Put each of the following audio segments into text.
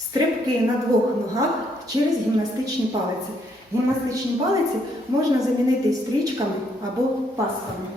Стрибки на двох ногах через гімнастичні палиці. Гімнастичні палиці можна замінити стрічками або пасками.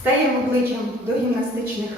Стаємо обличчям до гімнастичних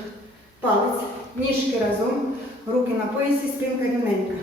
палиць, ніжки разом, руки на поясі, спинка рівненька.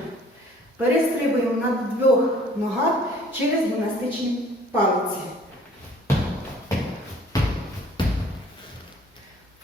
Перестрибуємо на двох ногах через гімнастичні палиці.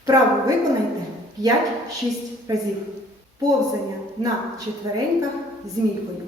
Вправо виконайте 5-6 разів. Повзання на четвереньках змійкою.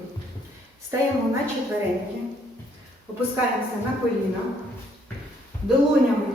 Стаємо на четвереньки, опускаємося на коліна, долонями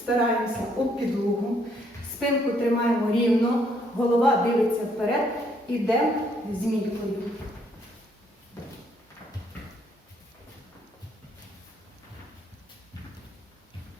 спираємося об підлогу, спинку тримаємо рівно, голова дивиться вперед, ідемо змійкою.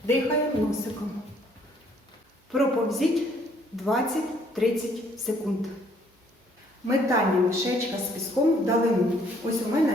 Дихаємо носиком. Проповзіть 20-30 секунд. Метання мішечка з піском в далину. Ось у мене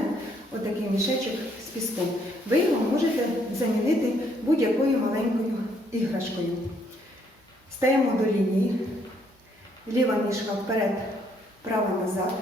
отакий мішечок з піском. Ви його можете замінити будь-якою маленькою іграшкою. Стаємо до лінії. Ліва ніжка вперед, права назад.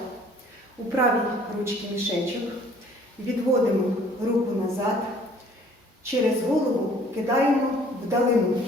У правій ручці мішечок. Відводимо руку назад. Через голову кидаємо вдалину.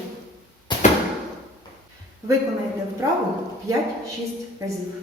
Виконайте вправу 5-6 разів.